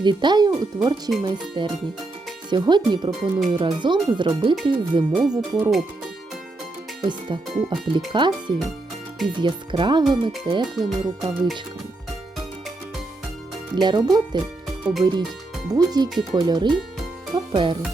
Вітаю у творчій майстерні. Сьогодні пропоную разом зробити зимову поробку. Ось таку аплікацію із яскравими теплими рукавичками. Для роботи оберіть будь-які кольори паперу.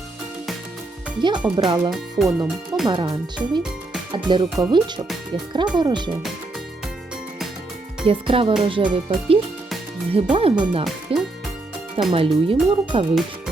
Я обрала фоном помаранчевий, а для рукавичок яскраво рожевий. Яскраво рожевий папір згибаємо навпіл та малюємо рукавичку.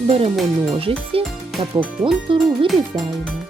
Беремо ножиці та по контуру вирізаємо.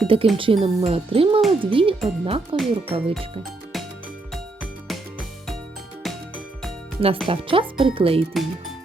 І таким чином ми отримали дві однакові рукавички. Настав час приклеїти їх.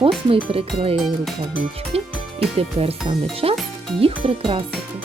Ось ми й приклеїли рукавички, і тепер саме час їх прикрасити.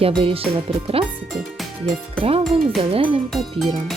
Я вирішила прикрасити яскравим зеленим папіром.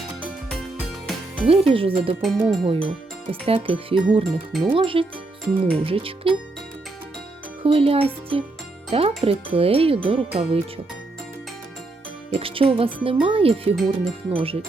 Виріжу за допомогою ось таких фігурних ножиць, смужечки хвилясті та приклею до рукавичок. Якщо у вас немає фігурних ножиць,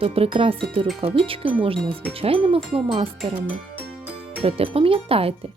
то прикрасити рукавички можна звичайними фломастерами. Проте пам'ятайте,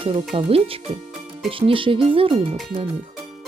що рукавички, точніше візерунок на них,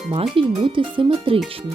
мають бути симетричні.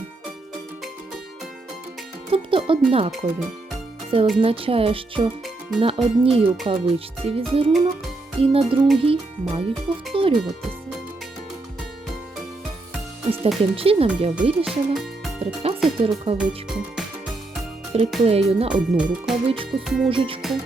Тобто однакові. Це означає, що на одній рукавичці візерунок і на другій мають повторюватися. Ось таким чином я вирішила прикрасити рукавичку. Приклею на одну рукавичку смужечку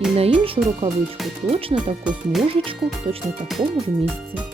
і на іншу рукавичку точно таку смужечку, точно такого ж місця.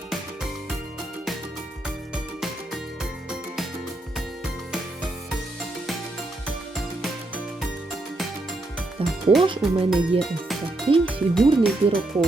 Також у мене є ось такий фігурний пірокол,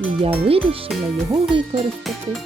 і я вирішила його використати.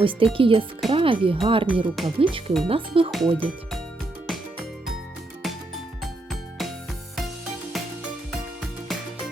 Ось такі яскраві гарні рукавички у нас виходять.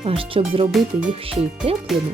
А щоб зробити їх ще й теплими,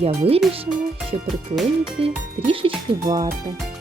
я вирішила, що приклеїти трішечки вати.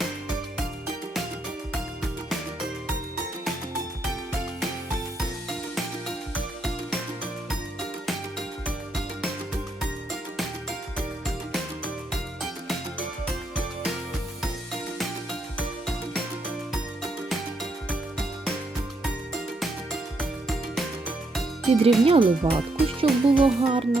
Підрівняли ватку, щоб було гарно.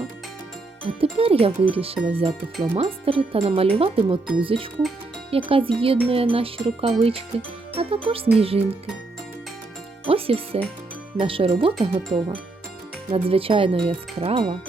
А тепер я вирішила взяти фломастери та намалювати мотузочку, яка з'єднує наші рукавички, а також сніжинки. Ось і все. Наша робота готова. Надзвичайно яскрава,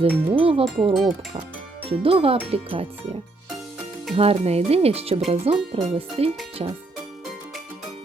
зимова поробка, чудова аплікація. Гарна ідея, щоб разом провести час.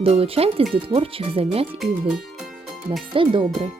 Долучайтесь до творчих занять і ви. На все добре!